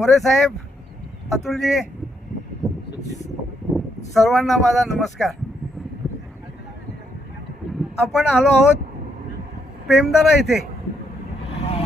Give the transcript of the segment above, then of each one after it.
मोरे साहेब अतुलजी सर्वांना माझा नमस्कार. आपण आलो आहोत पेमदारा इथे.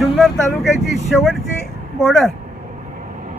जुन्नर तालुक्याची शेवटची बॉर्डर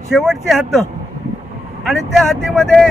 शेवटची हद्द. आणि त्या हद्दीमध्ये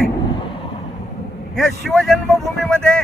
ह्या शिवजन्मभूमीमध्ये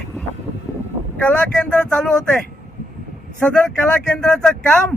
कला केंद्र चालू होते सदर कला केंद्राचं काम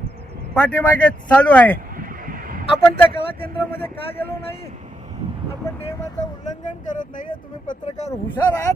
पाठीमागे चालू आहे. आपण त्या कला केंद्रामध्ये का गेलो नाही? आपण नियमाचं उल्लंघन करत नाही तुम्ही पत्रकार हुशार आहात.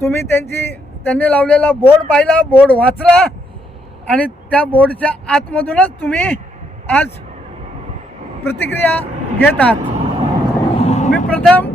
तुम्ही त्यांची त्यांनी लावलेला बोर्ड पाहिला बोर्ड वाचला आणि त्या बोर्डच्या आतमधूनच तुम्ही आज प्रतिक्रिया घेत आहात. मी प्रथम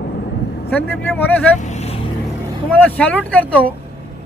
संदीपजी मोरे साहेब तुम्हाला सॅल्यूट करतो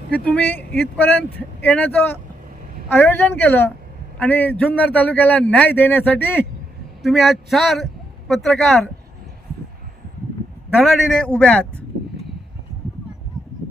की तुम्ही इथपर्यंत येण्याचं आयोजन केलं आणि जुन्नर तालुक्याला न्याय देण्यासाठी तुम्ही आज चार पत्रकार धडाडीने उभे आहात.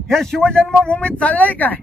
ह्या शिवजन्मभूमीत चाललंय काय?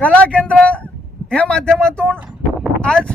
कला केंद्र ह्या माध्यमातून आज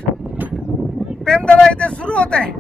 पेमदरा इथे सुरू होत आहे.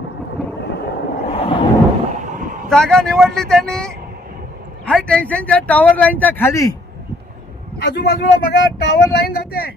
जागा निवडली त्यांनी. हाय टेन्शनच्या टॉवर लाईनच्या खाली. आजूबाजूला बघा टॉवर लाईन जाते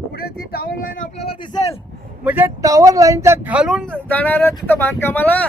पुढे ती टॉवर लाईन आपल्याला दिसेल म्हणजे टॉवर लाईनच्या खालून जाणाऱ्या तिथं बांधकामाला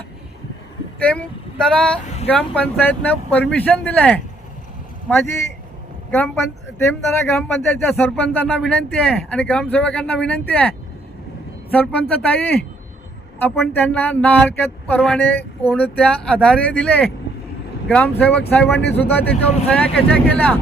टेमदरा ग्रामपंचायतनं परमिशन दिलं आहे माझी ग्रामपंच टेमदरा ग्रामपंचायतच्या सरपंचांना विनंती आहे आणि ग्रामसेवकांना विनंती आहे. सरपंच ताई आपण त्यांना ना हरकत परवाने कोणत्या आधारे दिले? ग्रामसेवक साहेबांनी सुद्धा त्याच्यावर सह्या कशा केल्या?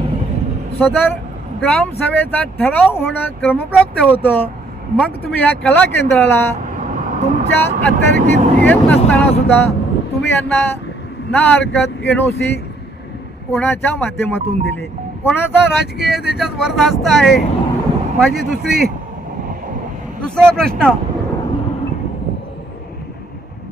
सदर ग्रामसभेचा ठराव होणं क्रमप्राप्त होतं. मग तुम्ही या कला केंद्राला तुमच्या अत्यारिकीत येत नसताना सुद्धा तुम्ही यांना ना हरकत एन ओ सी कोणाच्या माध्यमातून दिले. कोणाचा राजकीय त्याच्यात वरदास्त आहे? माझी दुसरी दुसरा प्रश्न.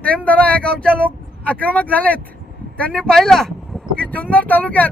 टेमदरा या गावच्या लोक आक्रमक झालेत. त्यांनी पाहिलं की जुन्नर तालुक्यात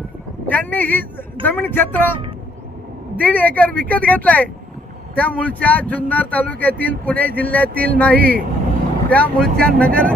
त्यांनी ही जमीन क्षेत्र दीड एकर विकत घेतलं आहे त्या मूळच्या जुन्नर तालुक्यातील पुणे जिल्ह्यातील नाही. त्या मूळच्या नगर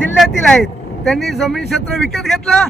जिल्ह्यातील आहेत. त्यांनी जमीन क्षेत्र विकत घेतलं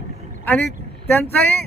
आणि त्यांचाही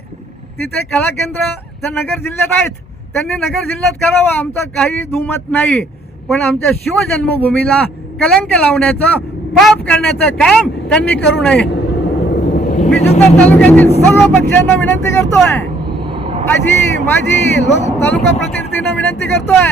तिथे कला केंद्र त्या नगर जिल्ह्यात आहेत. त्यांनी नगर जिल्ह्यात करावं आमचं काही दुमत नाही. पण आमच्या शिवजन्मभूमीला कलंक लावण्याचं पाप करण्याचं काम त्यांनी करू नये. मी जुन्नर तालुक्यातील सर्व पक्षांना विनंती करतोय. आजी माझी लो तालुका प्रतिनिधींना विनंती करतोय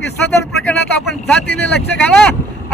की सदर प्रकरणात आपण जातीने लक्ष घाला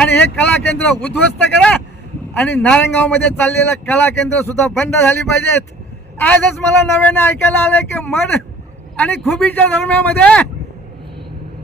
आणि हे कला केंद्र उद्ध्वस्त करा. आणि नारायणगावमध्ये चाललेलं कला केंद्र सुद्धा बंद झाली पाहिजेत. आजच मला नव्याने ऐकायला आलंय की मड आणि खुबीच्या दरम्यामध्ये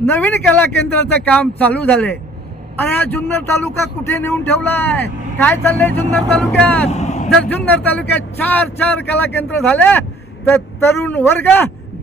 नवीन कला केंद्राचं काम चालू झाले आणि हा जुन्नर तालुका कुठे नेऊन ठेवलाय? काय चाललंय जुन्नर तालुक्यात? जर जुन्नर तालुक्यात चार चार कला केंद्र झाले तर तरुण वर्ग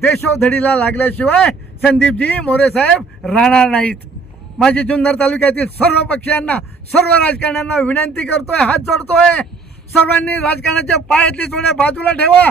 देशोधडीला लागल्याशिवाय संदीपजी मोरे साहेब राहणार नाहीत. माझी जुन्नर तालुक्यातील सर्व पक्षांना सर्व राजकारण्यांना विनंती करतोय हात जोडतोय. सर्वांनी राजकारणाच्या पायातली थोड्या बाजूला ठेवा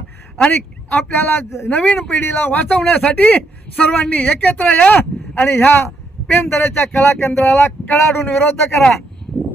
आणि आपल्याला नवीन पिढीला वाचवण्यासाठी सर्वांनी एकत्र या आणि ह्या पेमदऱ्याच्या कलाकेंद्राला कडाडून विरोध करा.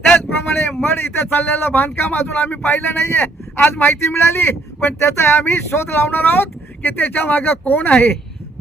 त्याचप्रमाणे मड इथे चाललेलं बांधकाम अजून आम्ही पाहिलं नाहीये. आज माहिती मिळाली. पण त्याचा आम्ही शोध लावणार आहोत की त्याच्या मागं कोण आहे.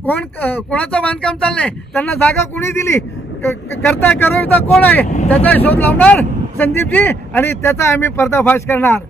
कोण कोणाचं बांधकाम चाललंय? त्यांना जागा कोणी दिली? क- करता करता कोण आहे? त्याचा शोध लावणार संदीपजी आणि त्याचा आम्ही पर्दाफाश करणार.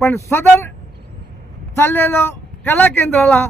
पण सदर चाललेलं कला केंद्राला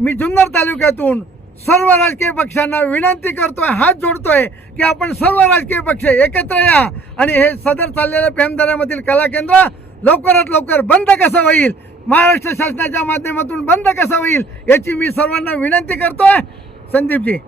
मी जुन्नर तालुक्यातून सर्व राजकीय पक्षांना विनंती करतोय हात जोडतोय की आपण सर्व राजकीय पक्ष एकत्र या. आणि हे सदर चाललेलं पेमदऱ्यामधील कला केंद्र लवकरात लवकर बंद कसं होईल? महाराष्ट्र शासनाच्या माध्यमातून बंद कसं होईल? याची मी सर्वांना विनंती करतोय. संदीपजी.